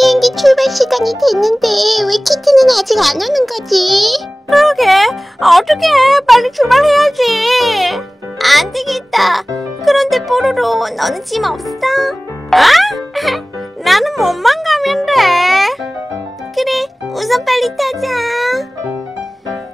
비행기 출발 시간이 됐는데 왜 키트는 아직 안 오는 거지? 그러게 어떻게 빨리 출발해야지 안 되겠다. 그런데 뽀로로 너는 짐 없어? 나는 몸만 가면 돼 그래, 우선 빨리 타자.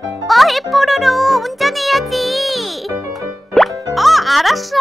뭐해 뽀로로 운전해야지. 어 알았어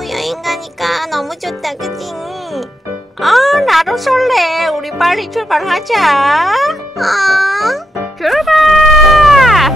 타고 여행 가니까 너무 좋다, 그지? 아 나도 설레 우리 빨리 출발하자 어? 출발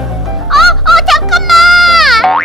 어, 어, 잠깐만!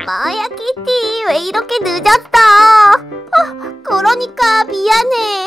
뭐야, 키티. 왜 이렇게 늦었어? 어, 그러니까 미안해.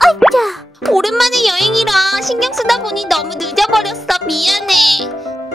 아이차. 오랜만에 여행이라 신경 쓰다 보니 너무 늦어버렸어. 미안해.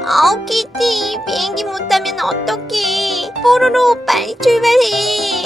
아우, 키티. 비행기 못 타면 어떡해. 뽀로로, 빨리 출발해.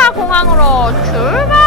자 공항으로 출발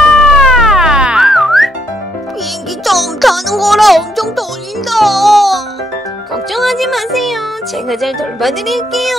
비행기 처음 타는 거라 엄청 떨린다. 걱정하지 마세요. 제가 잘 돌봐드릴게요.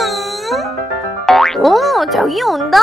오, 저기 온다.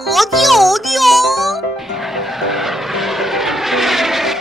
어디요, 어디요?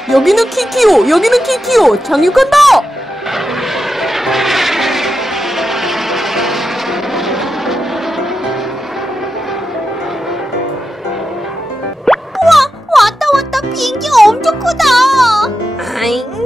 여기는 키티요. 여기는. 착륙한다. 왔다,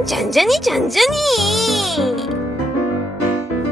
잔잔히, 잔잔히.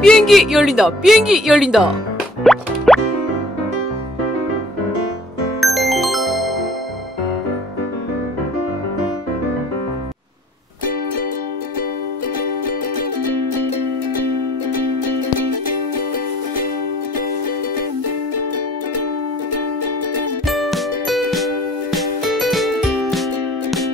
비행기 열린다. 비행기 열린다.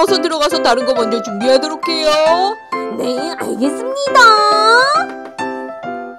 어서 들어가서 다른 거 먼저 준비하도록 해요. 네, 알겠습니다.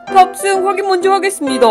탑승 확인 먼저 하겠습니다.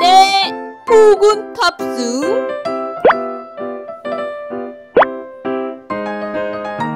네. 폭은 탑승.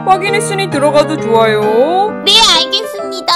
확인했으니 들어가도 좋아요. 네, 알겠습니다.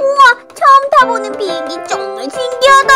우와, 처음 타보는 비행기 정말 신기하다.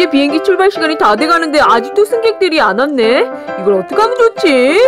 이제 비행기 출발 시간이 다 돼가는데 아직도 승객들이 안 왔네. 이걸 어떡하면 좋지?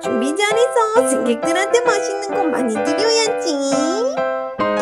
준비 잘해서 승객들한테 맛있는 거 많이 드려야지.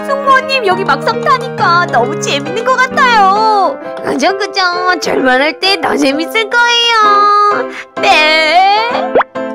승무원님, 여기 막상 타니까 너무 재밌는 것 같아요. 그죠, 그죠. 출발할 때 더 재밌을 거예요. 네.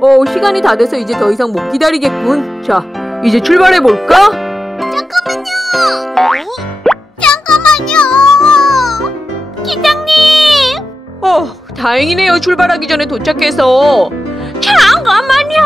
어, 시간이 다 돼서 이제 더 이상 못 기다리겠군. 자, 이제 출발해 볼까? 잠깐만요. 잠깐만요. 기장님. 어, 다행이네요. 출발하기 전에 도착해서. 잠깐만요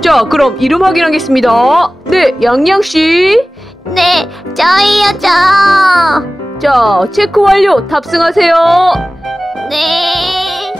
자, 그럼 이름 확인하겠습니다. 네, 양양 씨. 네, 저예요, 저. 자, 체크 완료. 탑승하세요. 네.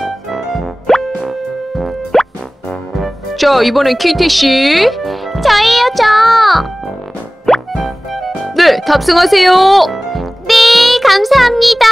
자, 이번엔 키티 씨. 저예요, 저. 네, 탑승하세요. 네, 감사합니다.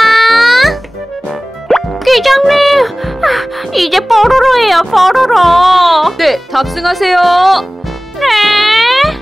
기장님 아, 이제 뽀로로예요 뽀로로 네, 탑승하세요. 네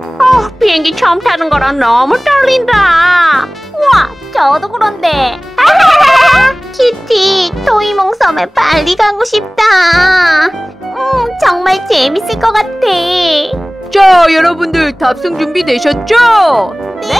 어, 비행기 처음 타는 거라 너무 떨린다 우와, 저도 그런데. 키티, 토이몽 섬에 빨리 가고 싶다. 음, 정말 재밌을 것 같아. 자, 여러분들 답승 준비되셨죠? 네!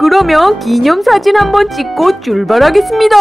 그러면 기념사진 한번 찍고 출발하겠습니다.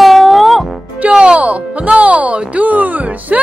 자, 하나, 둘, 셋!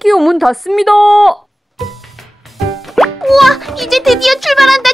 키오 문 닫습니다. 우와, 이제 드디어 출발한다,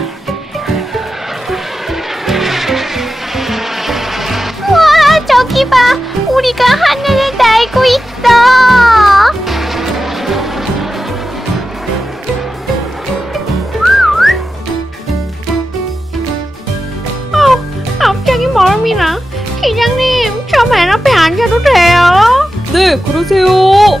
기장님, 저 맨 앞에 앉아도 돼요? 네, 그러세요.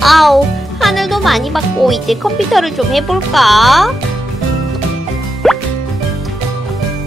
아우, 하늘도 많이 봤고 이제 컴퓨터를 좀 해볼까?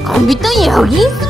컴퓨터 여기 있습니다.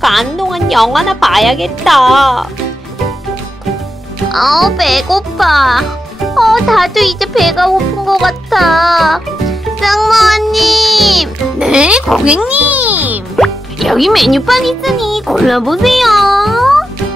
가는 동안 영화나 봐야겠다. 아, 배고파. 어, 나도 이제 배가 고픈 것 같아. 쌍모님! 네, 고객님! 여기 메뉴판 있으니 골라보세요.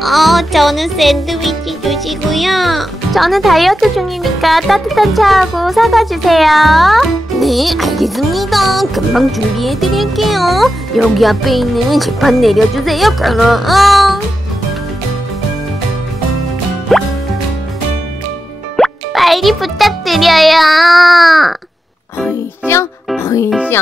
어, 저는 샌드위치 주시고요. 저는 다이어트 중이니까 따뜻한 차하고 사과 주세요. 네, 알겠습니다. 금방 준비해드릴게요. 여기 앞에 있는 재판 내려주세요. 그럼. 빨리 부탁드려요. 어이쇼, 어이쇼.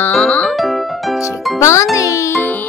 재판에.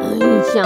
어이쇼.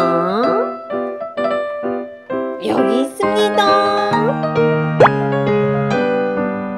여기 있습니다.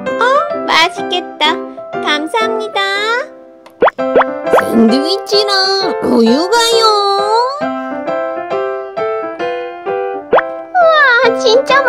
어, 맛있겠다. 감사합니다. 샌드위치랑 우유가요.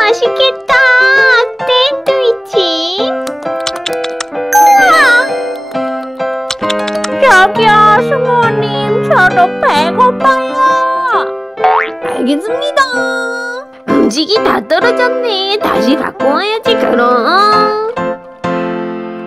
맛있겠다. 샌드위치. 우와. 저기요, 승우님, 저도 배고파요. 알겠습니다. 음식이 다 떨어졌네. 다시 갖고 와야지, 그럼.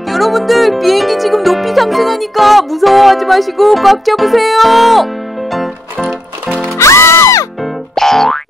여러분들, 비행기 지금 높이 상승하니까 무서워하지 마시고 꽉 잡으세요.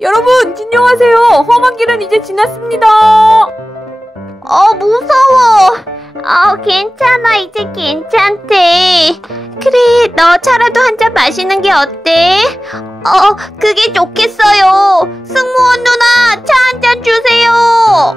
여러분, 진정하세요. 험한 길은 이제 지났습니다. 어, 무서워. 어, 괜찮아. 이제 괜찮대. 그래, 너 차라도 한 잔 마시는 게 어때? 어, 그게 좋겠어요. 승무원 누나, 차 한 잔 주세요.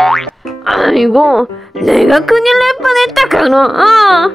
아이고, 내가 큰일 날 뻔했다, 그럼. 어,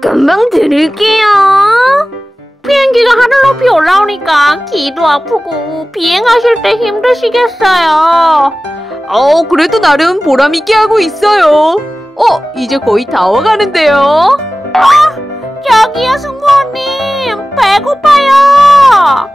금방 드릴게요. 비행기가 하늘 높이 올라오니까 귀도 아프고 비행하실 때 힘드시겠어요. 어, 그래도 나름 보람있게 하고 있어요. 어, 이제 거의 다 와가는데요. 저기요, 승무원님, 배고파요.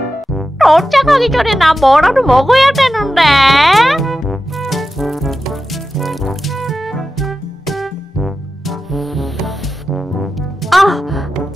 도착하기 전에 나 뭐라도 먹어야 되는데.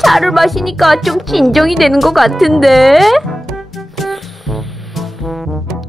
차를 마시니까 좀 진정이 되는 것 같은데.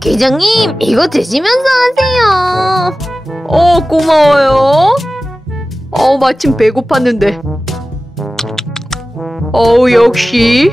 계장님, 이거 드시면서 하세요. 어, 고마워요. 어, 마침 배고팠는데. 어우, 역시.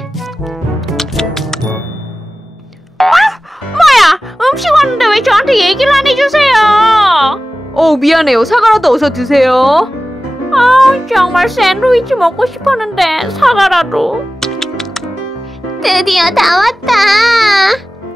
뭐야, 음식 왔는데 왜 저한테 얘기를 안 해주세요? 어, 미안해요. 사과라도 어서 드세요. 아, 정말 샌드위치 먹고 싶었는데 사과라도. 드디어 다 왔다.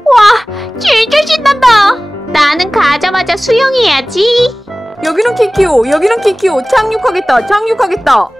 와, 진짜 신난다. 나는 가자마자 수영해야지. 여기는 키키오, 여기는 키키오. 착륙하겠다, 착륙하겠다.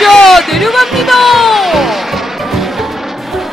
자, 내려갑니다.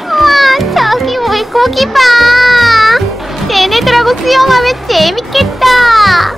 우와, 저기 물고기 봐. 쟤네들하고 수영하면 재밌겠다.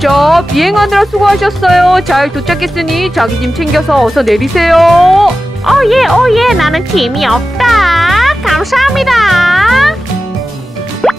자, 비행하느라 수고하셨어요. 잘 도착했으니 자기 짐 챙겨서 어서 내리세요. 어, 예, 어, 예, 나는 짐이 없다. 감사합니다.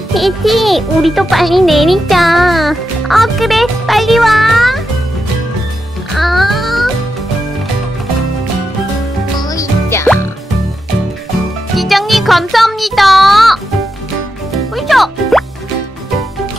티티, 우리도 빨리 내리자.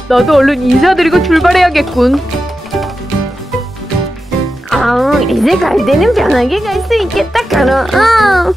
나도 얼른 인사드리고 출발해야겠군. 아, 이제 갈 때는 편하게 갈 수 있겠다, 카노. 응.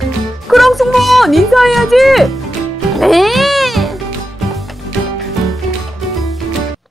그럼 승무원 인사해야지. 네.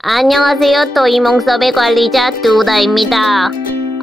안녕하세요, 토이몽섭의 관리자 두다입니다.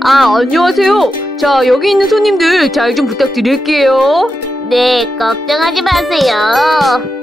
아, 안녕하세요. 자, 여기 있는 손님들 잘 좀 부탁드릴게요. 네, 걱정하지 마세요.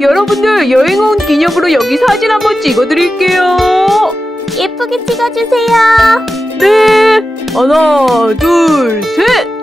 여러분들 여행 온 기념으로 여기 사진 한번 찍어드릴게요. 예쁘게 찍어주세요. 네. 하나, 둘, 셋.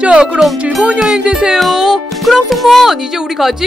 자, 그럼 즐거운 여행 되세요. 그럼 승무원, 이제 우리 가지.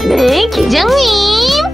네, 기장님.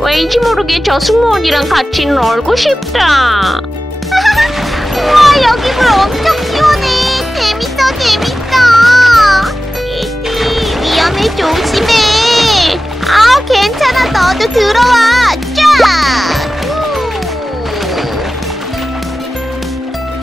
왠지 모르게 저 승무원이랑 같이 놀고 싶다. 우와, 여기 물 엄청 시원해. 조심해. 아, 괜찮아, 너도 들어와. 쫙.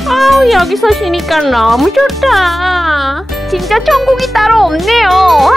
아우 여기서 쉬니까 너무 좋다. 진짜 천국이 따로 없네요.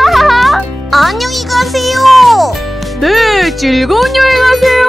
안녕히 가세요. 네, 즐거운 여행 하세요.